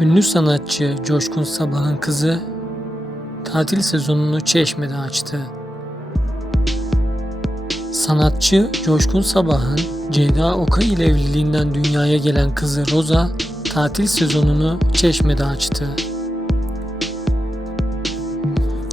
Ünlü sanatçı Coşkun Sabah'ın kızı tatil sezonunu Çeşme'de açtı. Sanatçı Coşkun Sabah'ın Ceyda Okay ile evliliğinden dünyaya gelen kızı Roza tatil sezonunu Çeşme'de açtı.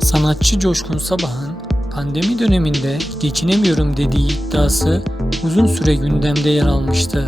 Sanatçı Coşkun Sabah'ın pandemi döneminde geçinemiyorum dediği iddiası uzun süre gündemde yer almıştı.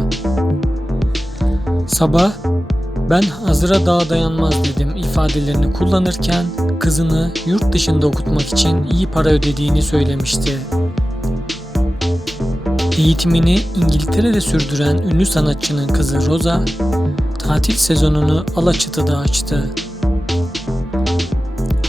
Sabah ben hazıra daha dayanmaz dedim ifadelerini kullanırken kızını yurt dışında okutmak için iyi para ödediğini söylemişti. Eğitimini İngiltere'de sürdüren ünlü sanatçının kızı Rosa, tatil sezonunu Alaçatı'da açtı.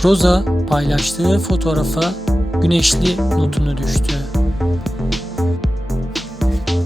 Rosa paylaştığı fotoğrafa güneşli notunu düştü.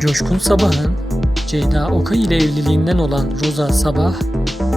Coşkun Sabah'ın Ceyda Okay ile evliliğinden olan Rosa Sabah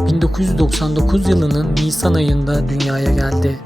1999 yılının Nisan ayında dünyaya geldi.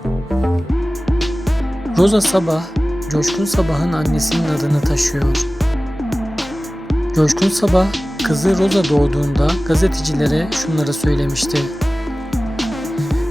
Rosa Sabah, Coşkun Sabah'ın annesinin adını taşıyor. Coşkun Sabah, kızı Rosa doğduğunda gazetecilere şunları söylemişti.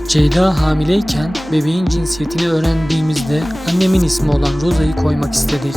Ceyda hamileyken bebeğin cinsiyetini öğrendiğimizde annemin ismi olan Rosa'yı koymak istedik.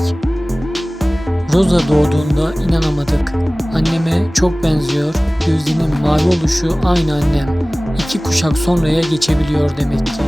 Rosa doğduğunda inanamadık. Anneme çok benziyor, gözlerinin mavi oluşu aynı annem. İki kuşak sonraya geçebiliyor demek ki.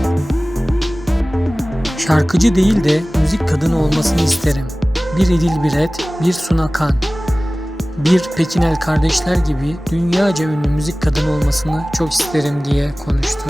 Şarkıcı değil de müzik kadını olmasını isterim. Bir İdil Biret, bir Suna Kan, bir Pekinel kardeşler gibi dünyaca ünlü müzik kadını olmasını çok isterim diye konuştu.